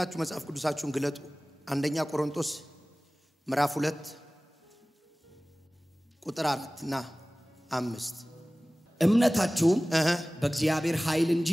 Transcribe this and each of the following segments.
ሁላችሁ መጽሐፍ ቅዱሳችሁን ግለጡ። አንደኛ ቆሮንቶስ ምዕራፍ ሁለት ቁጥር አራት እና አምስት እምነታችሁም በእግዚአብሔር ኃይል እንጂ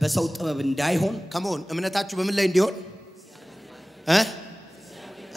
በሰው ጥበብ እንዳይሆን ከመሆን እምነታችሁ በምን ላይ እንዲሆን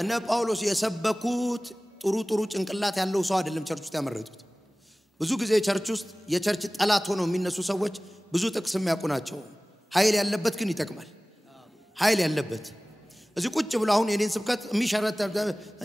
እነ ጳውሎስ የሰበኩት ጥሩ ጥሩ ጭንቅላት ያለው ሰው አይደለም church ውስጥ ያመረጡት። ብዙ ጊዜ church ውስጥ የ church ጠላት ሆነው የሚነሱ ሰዎች ብዙ ጥቅስ የሚያውቁ ናቸው። ኃይል ያለበት ግን ይጠቅማል። ኃይል ያለበት እዚህ ቁጭ ብሎ አሁን የኔን ስብከት የሚሸረት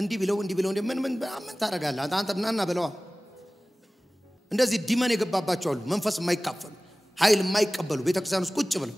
እንዲህ ብለው እንዲህ ብለው ምን ምን ምን ታደርጋለህ አንተ አንተ ናና ብለዋ እንደዚህ ዲመን የገባባቸው አሉ። መንፈስ የማይካፈሉ ኃይል የማይቀበሉ ቤተክርስቲያን ውስጥ ቁጭ ብለው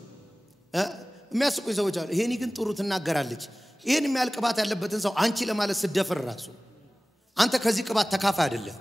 የሚያስቁኝ ሰዎች አሉ። ይሄኒ ግን ጥሩ ትናገራለች። ይህን የሚያህል ቅባት ያለበትን ሰው አንቺ ለማለት ስደፍር ራሱ አንተ ከዚህ ቅባት ተካፋይ አይደለም፣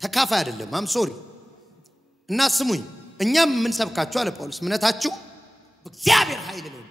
ተካፋይ አይደለም። አም ሶሪ እና ስሙኝ፣ እኛም የምንሰብካችሁ አለ ጳውሎስ እምነታችሁ በእግዚአብሔር ኃይል ነው።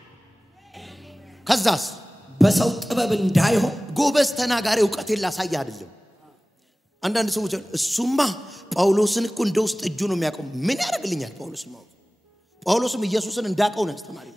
ከዛስ በሰው ጥበብ እንዳይሆን ጎበዝ ተናጋሪ እውቀቴን ላሳይ አይደለም። አንዳንድ ሰዎች እሱማ ጳውሎስን እኮ እንደ ውስጥ እጁ ነው የሚያውቀው። ምን ያደርግልኛል? ጳውሎስ ጳውሎስም ኢየሱስን እንዳውቀው ነው ያስተማሪ።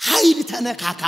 ኃይል ተነካካ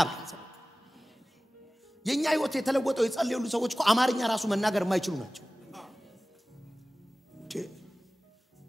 የእኛ ህይወት የተለወጠው የጸለዩሉ ሰዎች እኮ አማርኛ ራሱ መናገር የማይችሉ ናቸው።!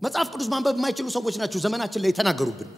መጽሐፍ ቅዱስ ማንበብ የማይችሉ ሰዎች ናቸው ዘመናችን ላይ የተናገሩብን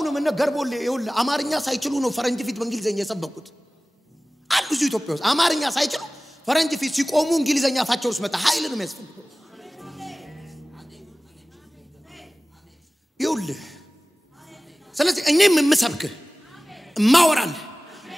አሁንም እነ ገርቦሌ ይኸውልህ አማርኛ ሳይችሉ ነው ፈረንጅ ፊት በእንግሊዝኛ የሰበኩት አሉ። ብዙ ኢትዮጵያ ውስጥ አማርኛ ሳይችሉ ፈረንጅ ፊት ሲቆሙ እንግሊዝኛ አፋቸው ውስጥ መጣ። ኃይል ነው የሚያስፈልገው። ይኸውልህ ስለዚህ እኔም የምሰብክህ እማወራልህ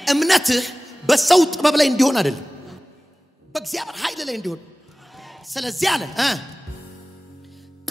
እምነትህ በሰው ጥበብ ላይ እንዲሆን አይደለም፣ በእግዚአብሔር ኃይል ላይ እንዲሆን። ስለዚህ አለ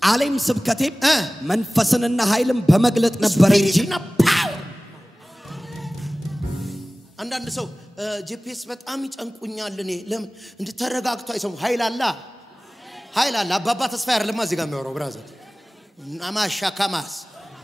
ቃሌም ስብከቴም መንፈስንና ኃይልን በመግለጥ ነበረ እንጂ አንዳንድ ሰው ጂፒኤስ በጣም ይጨንቁኛል። እኔ ለምን እንድተረጋግቶ አይሰሙ? ኃይል አላ ኃይል አለ። አባባ ተስፋ አይደለማ እዚህ ጋር ብራዘር ናማሻ ካማስ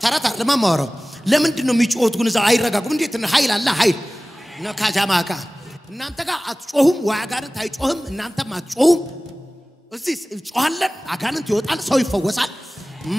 ተረት አይደለማ የማወራው። ለምንድን ነው የሚጮሁት? ግን እዛ አይረጋጉም። እንዴት ኃይል አለ ኃይል ነካጃማካ እናንተ ጋር አትጮሁም ወይ? አይጮህም፣ እናንተም አትጮሁም። እዚህ ጮኋለን፣ አጋንንት ይወጣል፣ ሰው ይፈወሳል።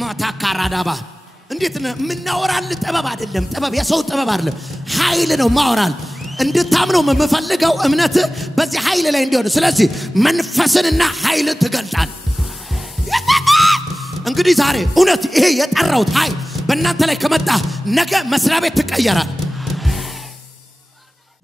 ማታካራዳባ እንዴት ነው የምናወራል? ጥበብ አይደለም፣ ጥበብ የሰው ጥበብ አይደለም፣ ኃይል ነው ማወራል። እንድታምነው የምፈልገው እምነት በዚህ ኃይል ላይ እንዲሆን። ስለዚህ መንፈስንና ኃይልን ትገልጣል። እንግዲህ ዛሬ እውነት ይሄ የጠራሁት ኃይል በእናንተ ላይ ከመጣ ነገ መስሪያ ቤት ትቀየራል።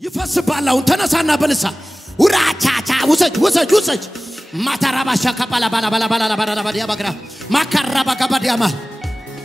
ይፈስባል። አሁን ተነሳና በልሳ ውራቻቻ ውሰጅ ውሰጅ ውሰጅ ማታራባሻ ካባላ ባላ ባላ ባላ ባላ ባላ ባግራ ማካራባ ጋባዲያማ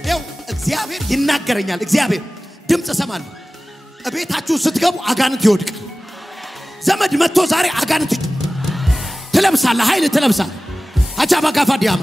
ይኸው እግዚአብሔር ይናገረኛል። እግዚአብሔር ድምፅ እሰማለሁ። እቤታችሁ ስትገቡ አጋንንት ይወድቃል። ዘመድ መጥቶ ዛሬ አጋንንት ትለብሳለህ፣ ኃይል ትለብሳለህ። አቻባ ጋፋዲያማ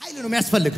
ኃይል ነው የሚያስፈልግ።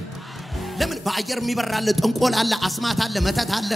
ለምን በአየር የሚበራለ ጥንቆል አለ፣ አስማት አለ፣ መተት አለ።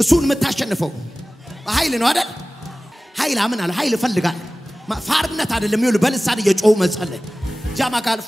እሱን የምታሸንፈው በኃይል ነው አይደል? ኃይል አምን ኃይል እፈልጋለሁ። ፋርነት አይደለም። ይኸውልህ በልሳን እየጮሁ መጸለይ። ጃማ ጋር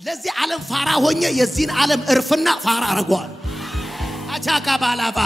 ለዚህ ዓለም ፋራ ሆኜ የዚህን ዓለም እርፍና ፋራ አረገዋል። አቻካ ባላባ።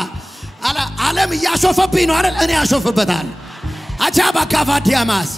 ዓለም እያሾፈብኝ ነው አይደል? እኔ ያሾፍበታል። አቻባ ካፋ ዲያማስ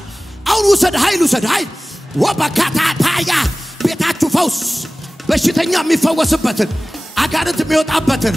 አሁን ውሰድ፣ ኃይል ውሰድ፣ ኃይል። ወበካታ ታያ ቤታችሁ ፈውስ። በሽተኛ የሚፈወስበትን አጋንንት የሚወጣበትን።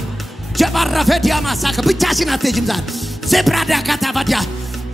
ጀባረፈ ዲያማሳ ብቻሽን አትሄጂም ዛሬ። ዜብራዳ ካታቫዲያ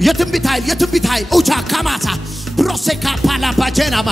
የትንቢት ኃይል የትንቢት ኃይል። ኡቻ ካማሳ ብሮሴካ ፓላባ ጀናማ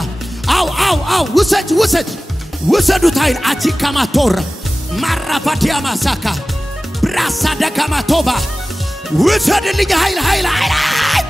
አው አው አው ውሰድ ውሰድ ውሰዱት ኃይል። አቺካማ ቶረ ማራፋ ዲያማሳካ ብራሳ ደጋማ ቶባ ውሰድልኝ ኃይል ኃይል ኃይል።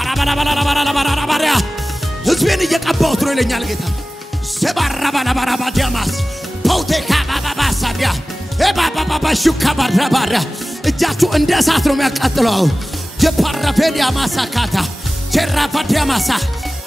አራባራባራባራባራባሪያ ህዝቤን እየቀባሁት ነው ይለኛል ጌታ። ሰባራባራባራባ ዲያማስ ፖቴካ ባባባሳዲያ ኤባባባባ ሹካ ባራባሪያ እጃችሁ እንደ እሳት ነው የሚያቃጥለው አሁን ጀፓራፌዲያ ማሳካታ ቼራፋዲያ ማሳ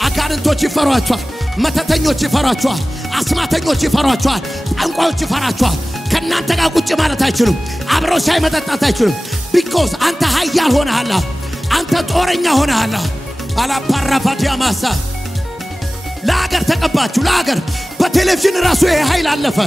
አጋንንቶች ይፈሯቸዋል መተተኞች ይፈሯቸዋል አስማተኞች ይፈሯቸዋል ጠንቋዮች ይፈራቸዋል። ከእናንተ ጋር ቁጭ ማለት አይችሉም አብረው ሻይ መጠጣት አይችሉም። because አንተ ሀያል ሆነሃላ አንተ ጦረኛ ሆነሃላ አላፓራፋዲያ ማሳ። ለሀገር ተቀባችሁ ለሀገር በቴሌቪዥን ራሱ ይሄ ኃይል አለፈ።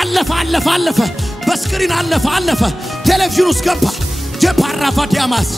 አለፈ አለፈ አለፈ። በ screen አለፈ አለፈ። ቴሌቪዥን ውስጥ ገባ። ጀፓራፋ ዲያማስ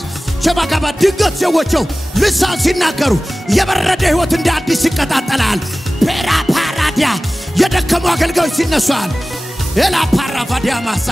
ሸባጋባ ድንገት ሰዎቸው ልሳን ሲናገሩ የበረደ ህይወት እንደ አዲስ ይቀጣጠላል። ፔራ ፓራዲያ የደከሙ አገልጋዮች ሲነሷል ኤላ ፓራ ማሳ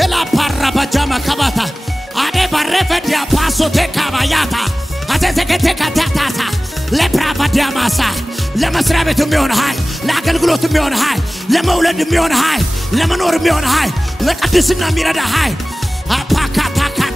ኤላ ፓራ ከባታ አዴ ባሬፈዲያ ፓሶቴ ካባያታ አዘዘገቴ ካታታሳ ለፕራቫዲያ ማሳ ለመስሪያ ቤት የሚሆን ኃይል፣ ለአገልግሎት የሚሆን ኃይል፣ ለመውለድ የሚሆን ኃይል፣ ለመኖር የሚሆን ኃይል፣ ለቅድስና የሚረዳ ኃይል አፓካታካታካታካ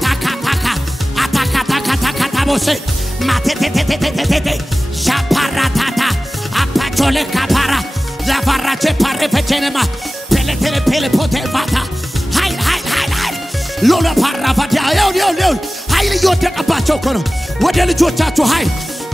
አታካታካታካታቦሴ ማቴቴቴቴቴቴቴ ሻፓራታታ አፓቾሌ ካፓራ ዛፋራቼ ፓሬፈቼነማ ፔሌቴሌ ፔሌፖቴ ቫታ ኃይል ኃይል ሎለ ፓራቫዲያ ይሁን ይሁን ይሁን ኃይል እየወደቀባቸው እኮ ነው። ወደ ልጆቻችሁ ኃይል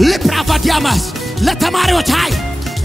ልፕራቫዲያማስ ለተማሪዎች ኃይል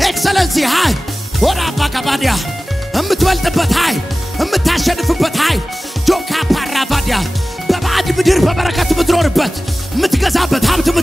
ኤክሰለንሲ ኃይል ወደ አባጋባዲያ የምትበልጥበት ኃይል የምታሸንፍበት ኃይል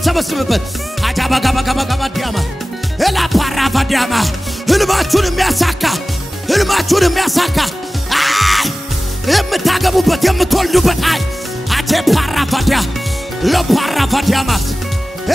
የምንሰበስብበት አጃባጋባጋባጋባ ዲያማ እላ ፓራፋ ዲያማ ህልማችሁን የሚያሳካ ህልማችሁን የሚያሳካ የምታገቡበት የምትወልዱበት አይ አቼ ፓራፋዲያ ለፓራፋዲያማስ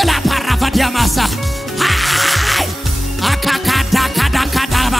እላ ፓራፋዲያማሳ ሃይ አካካዳካዳካዳባ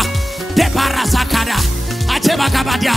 ደባራሳካዳ አቼ ባጋባዲያ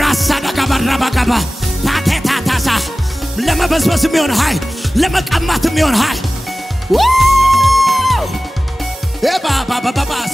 ራሳዳጋባራባጋባ ታቴታታሳ ለመበዝበዝ የሚሆን ኃይል ለመቀማት የሚሆን ኃይል ባባባባባባስ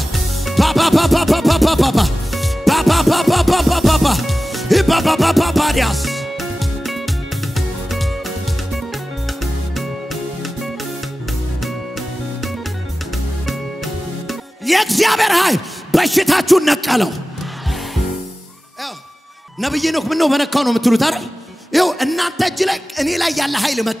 ነብይ ኖክ ምን ነው በነካው ነው የምትሉት አይደል? ይኸው እናንተ እጅ ላይ እኔ ላይ ያለ ኃይል መጣ።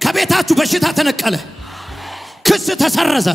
ከቤታችሁ በሽታ ተነቀለ። ክስ ተሰረዘ።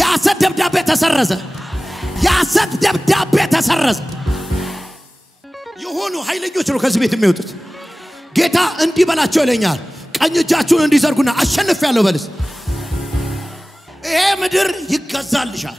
የሐሰት ደብዳቤ ተሰረዘ። የሐሰት ደብዳቤ ተሰረዘ። የሆኑ ኃይለኞች ነው ከዚህ ቤት የሚወጡት። ጌታ እንዲህ በላቸው ይለኛል። ቀኝ እጃችሁን እንዲዘርጉና አሸንፍ ያለው በልስ ይሄ ምድር ይገዛልሻል።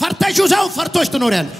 ፈርተሽው ሳይሆን ፈርቶሽ ትኖሪያለሽ።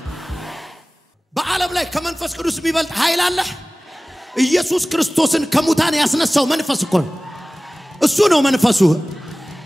በዓለም ላይ ከመንፈስ ቅዱስ የሚበልጥ ኃይል አለ። ኢየሱስ ክርስቶስን ከሙታን ያስነሳው መንፈስ እኮ እሱ ነው መንፈሱ።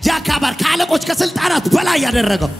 ጃካባር ከአለቆች ከስልጣናት በላይ ያደረገው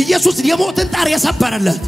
ኢየሱስ የሞትን ጣር የሰበረለት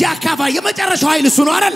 ጃካባ የመጨረሻው ኃይል እሱ ነው አይደል?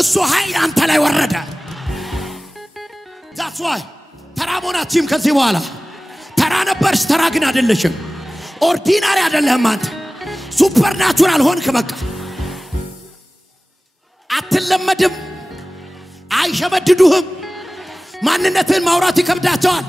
እሱ ኃይል አንተ ላይ ወረደ። that's why ተራ መሆናችሁም ከዚህ በኋላ ተራ ነበርሽ፣ ተራ ግን አይደለሽም። ordinary አይደለህም አንተ supernatural ሆንክ። በቃ አትለመድም፣ አይሸመድዱህም። ማንነትህን ማውራት ይከብዳቸዋል።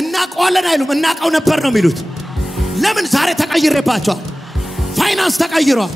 እናቀዋለን አይሉም፣ እናቀው ነበር ነው የሚሉት። ለምን ዛሬ ተቀይሬባቸዋል። ፋይናንስ ተቀይሯል፣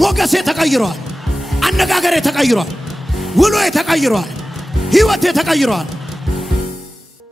ሞገሴ ተቀይሯል፣ አነጋገሬ ተቀይሯል፣ ውሎዬ ተቀይሯል፣ ህይወቴ ተቀይሯል።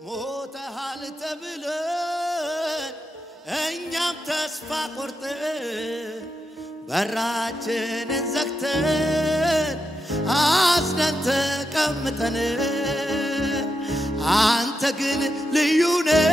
ሞተሃል ተብለን እኛም ተስፋ ቆርጠን በራችንን ዘግተን አዝነን ተቀምጠን አንተ ግን ልዩ ነህ፣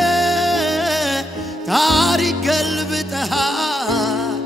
ታሪክ ገልብጠሃል።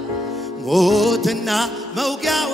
ሞትና መውጊያው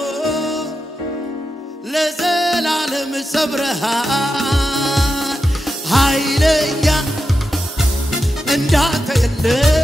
ለዘላለም ሰብረሃል። ኃይለኛ እንዳንተ የለም፣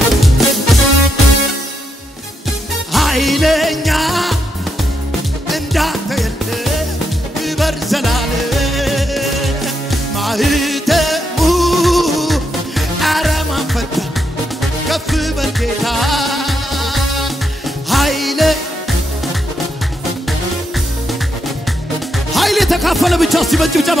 የተካፈለ ብቻ እስቲ በጭብጨባ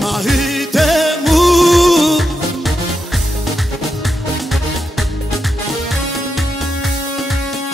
ማህተሙ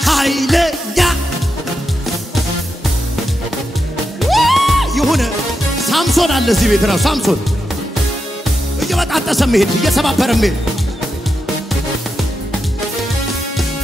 ኃይለኛ የሆነ ሳምሶን አለ እዚህ ቤት ነው ሳምሶን። እየበጣጠሰ መሄድ እየሰባበረ መሄድ።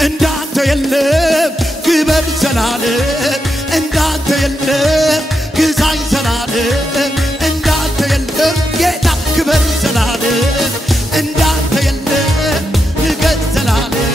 እንዳንተ የለም ክበብ ዘላለም። እንዳንተ የለም ግዛኝ ዘላለም እንዳንተ የለም ጌታ ክበር ዘላለም እንዳንተ የለም ንገስ ዘላለም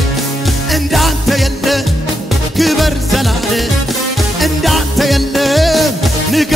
እንዳንተ የለም ክበር ዘላለም እንዳንተ የለም ንገ